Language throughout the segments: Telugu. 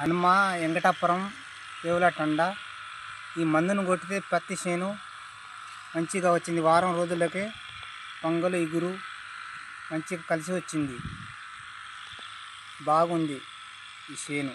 హనుమ వెంకటాపురం దేవులటండ ఈ మందును కొట్టితే పత్తి చేను మంచిగా వచ్చింది. వారం రోజులకే పొంగలు ఇగురు మంచిగా కలిసి వచ్చింది. బాగుంది ఈ చేను.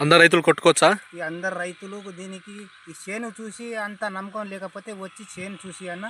అందరు రైతులు కొట్టుకోవచ్చా? ఈ అందరు రైతులు దీనికి ఈ చేను చూసి అంత నమ్మకం లేకపోతే వచ్చి చేను చూసి అన్న.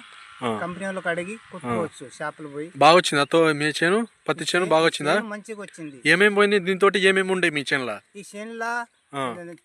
కంపెనీ వాళ్ళకి అడిగి కొట్టుకోవచ్చు షాపులు పోయి. బాగా వచ్చిందా తో మీ చేను? పత్తి చేను బాగా వచ్చిందా చేను మంచిగా వచ్చింది. ఏమేమి పోయింది దీంతో ఏమేమి ఉండే మీ చేనులో? ఈ చేనులో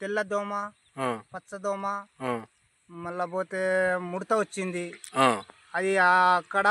తెల్ల దోమ పచ్చ దోమ మళ్ళా పోతే ముడత వచ్చింది. అది అక్కడ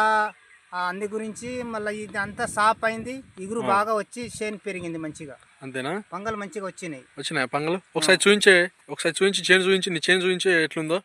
అంది గురించి మళ్ళీ ఇది అంతా సాప్ అయింది. ఇగురు బాగా వచ్చి చేను పెరిగింది మంచిగా. అంతేనా? పంగలు మంచిగా వచ్చినాయి. వచ్చినాయి పంగలు? ఒకసారి చూపించే ఒకసారి చూపించి చేను చూపించి నీ చేను చూపించే ఎట్లుందో?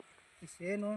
ఈ చేను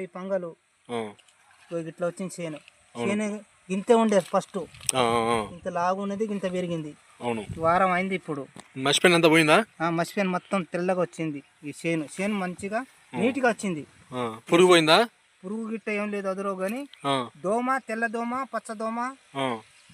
ఈ పంగలు ఇగో ఇట్లా వచ్చింది చేను. చేను గింతే ఉండే ఫస్ట్. ఇంత లాగు ఉన్నది ఇంత పెరిగింది అవును. వారం అయింది ఇప్పుడు. మర్చిపోయిన అంత పోయిందా? ఆ మసిపోయిన మొత్తం తెల్లగా వచ్చింది ఈ చేను. చేను మంచిగా నీట్గా వచ్చింది. ఆ, పురుగు పోయిందా? పురుగు గిట్ట ఏం లేదు అదురో ఆ, దోమ తెల్ల దోమ పచ్చ దోమ.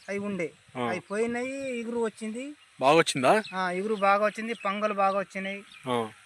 అవి ఉండే. అవి పోయినాయి ఇగురు వచ్చింది. బాగా వచ్చిందా ఆ, ఇగురు బాగా వచ్చింది పంగలు బాగా వచ్చినాయి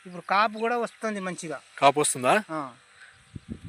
ఇప్పుడు కాపు కూడా వస్తుంది మంచిగా. కాపు వస్తుందా?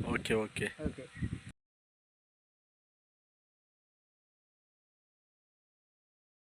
Okay okay. ఓకే.